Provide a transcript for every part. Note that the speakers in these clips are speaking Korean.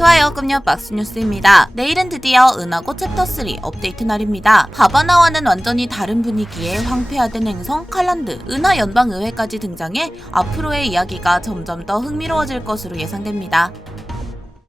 좋아요 꿈녀 박스 뉴스입니다. 내일은 드디어 은하고 챕터 3 업데이트 날입니다. 바바나와는 완전히 다른 분위기의 황폐화된 행성 칼란드, 은하 연방의회까지 등장해 앞으로의 이야기가 점점 더 흥미로워질 것으로 예상됩니다.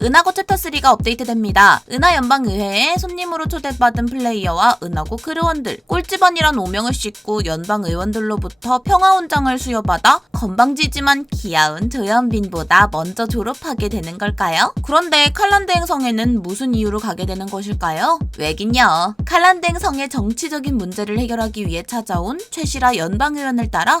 은하고 챕터 3가 업데이트됩니다. 은하 연방 의회에 손님으로 초대받은 플레이어와 은하고 크루원들, 꼴찌반이란 오명을 싣고 연방 의원들로부터 평화 훈장을 수여받아 건방지지만 귀여운 조현빈보다 먼저 졸업하게 되는 걸까요? 그런데 칼란드 행성에는 무슨 이유로 가게 되는 것일까요? 왜긴요. 칼란드 행성의 정치적인 문제를 해결하기 위해 찾아온 최시라 연방 의원을 따라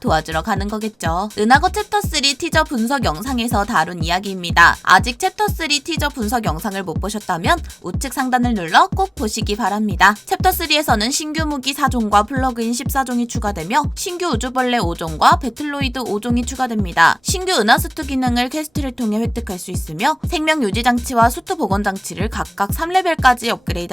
도와주러 가는 거겠죠. 은하고 챕터 3 티저 분석 영상에서 다룬 이야기입니다. 아직 챕터 3 티저 분석 영상을 못 보셨다면 우측 상단을 눌러 꼭 보시기 바랍니다. 챕터 3에서는 신규 무기 4종과 플러그인 14종이 추가되며 신규 우주벌레 5종과 배틀로이드 5종이 추가됩니다. 신규 은하수트 기능을 퀘스트를 통해 획득할 수 있으며 생명 유지 장치와 수트 복원 장치를 각각 3레벨까지 업그레이드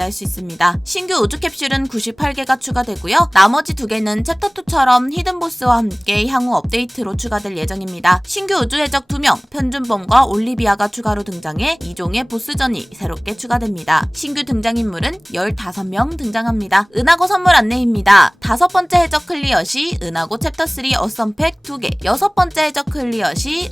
할 수 있습니다. 신규 우주 캡슐은 98개가 추가되고요. 나머지 두 개는 챕터 2처럼 히든 보스와 함께 향후 업데이트로 추가될 예정입니다. 신규 우주 해적 2명, 편준범과 올리비아가 추가로 등장해 2종의 보스전이 새롭게 추가됩니다. 신규 등장인물은 15명 등장합니다. 은하고 선물 안내입니다. 다섯 번째 해적 클리어 시 은하고 챕터 3 어썸팩 2개, 여섯 번째 해적 클리어 시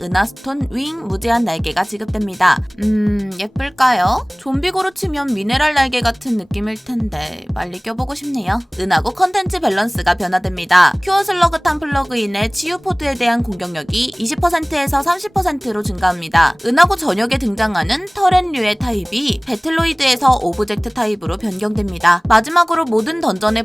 은하스톤 윙 무제한 날개가 지급됩니다. 음, 예쁠까요? 좀비고로 치면 미네랄 날개 같은 느낌일 텐데 빨리 껴보고 싶네요. 은하고 컨텐츠 밸런스가 변화됩니다. 큐어 슬러그탄 플러그인의 치유 포드에 대한 공격력이 20%에서 30%로 증가합니다. 은하고 전역에 등장하는 터렌류의 타입이 배틀로이드에서 오브젝트 타입으로 변경됩니다. 마지막으로 모든 던전의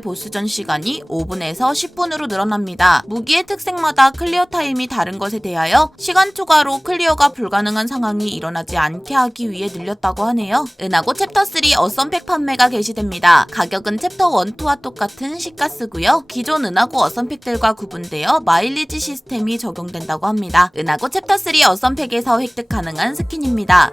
보스전 시간이 5분에서 10분으로 늘어납니다. 무기의 특색마다 클리어 타임이 다른 것에 대하여 시간 초과로 클리어가 불가능한 상황이 일어나지 않게 하기 위해 늘렸다고 하네요. 은하고 챕터 3 어썸팩 판매가 개시됩니다. 가격은 챕터 1, 2와 똑같은 시가스고요. 기존 은하고 어썸팩들과 구분되어 마일리지 시스템이 적용된다고 합니다. 은하고 챕터 3 어썸팩에서 획득 가능한 스킨입니다.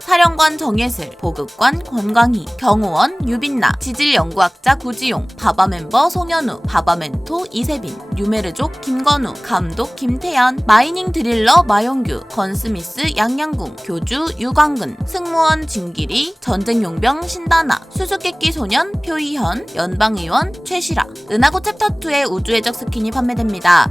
사령 관 정예슬, 보급관 권광희, 경호원 유빈나, 지질연구학자 구지용, 바바 멤버 송현우, 바바 멘토 이세빈, 뉴메르족 김건우, 감독 김태연, 마이닝 드릴러 마용규, 건스미스 양양궁, 교주 유광근, 승무원 진길이, 전쟁용병 신다나, 수수께끼 소년 표이현, 연방의원 최시라, 은하고 챕터 2의 우주해적 스킨이 판매됩니다.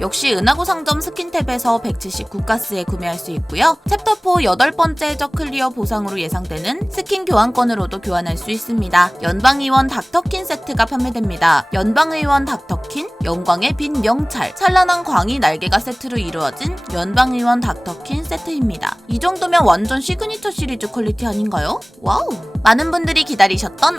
역시 은하고 상점 스킨 탭에서 170 국가스에 구매할 수 있고요. 챕터 4 8번째 해적 클리어 보상으로 예 상되는 스킨 교환권으로도 교환할 수 있습니다. 연방의원 닥터킨 세트가 판매됩니다. 연방의원 닥터킨, 영광의 빈 명찰, 찬란한 광희 날개가 세트로 이루어진 연방의원 닥터킨 세트입니다. 이 정도면 완전 시그니처 시리즈 퀄리티 아닌가요? 와우! 많은 분들이 기다리셨던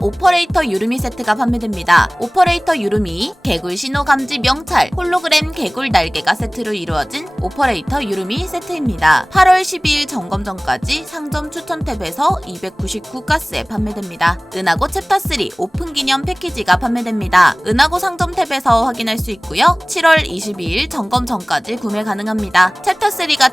오퍼레이터 유르미 세트가 판매됩니다. 오퍼레이터 유르미, 개굴 신호 감지 명찰, 홀로그램 개굴 날개가 세트로 이루어진 오퍼레이터 유르미 세트입니다. 8월 12일 점검 전까지 상점 추천 탭에서 299가스에 판매됩니다. 은하고 챕터 3 오픈 기념 패키지가 판매됩니다. 은하고 상점 탭에서 확인할 수 있고요. 7월 22일 점검 전까지 구매 가능합니다. 챕터 3가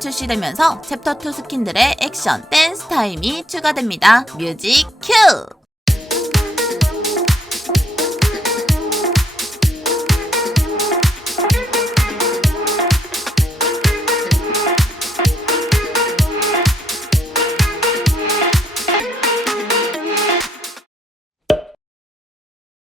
출시되면서 챕터 2 스킨들의 액션, 댄스 타임이 추가됩니다. 뮤직 큐!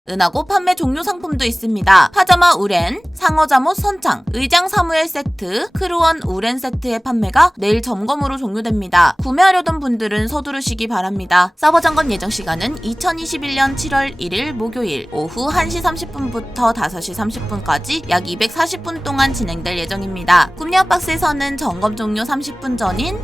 은하고 판매 종료 상품도 있습니다. 파자마 우렌, 상어 잠옷 선창, 의장 사무엘 세트, 크루원 우렌 세트의 판매가 내일 점검으로 종료됩니다. 구매하려던 분들은 서두르시기 바랍니다. 서버 점검 예정 시간은 2021년 7월 1일 목요일 오후 1시 30분부터 5시 30분까지 약 240분 동안 진행될 예정입니다. 꿈녀 박스에서는 점검 종료 30분 전인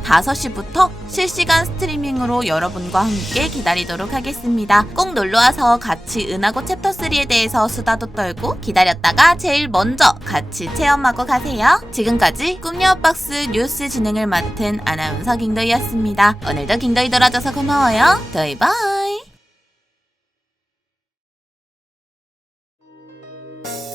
5시부터 실시간 스트리밍으로 여러분과 함께 기다리도록 하겠습니다. 꼭 놀러와서 같이 은하고 챕터 3에 대해서 수다도 떨고 기다렸다가 제일 먼저 같이 체험하고 가세요. 지금까지 꿈녀 박스 뉴스 진행을 맡은 아나운서 김도희였습니다. 오늘도 김도희 돌아줘서 고마워요. 도희 바이.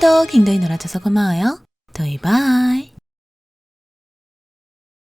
오늘도 김도희 놀아줘서 고마워요. 도희 바이.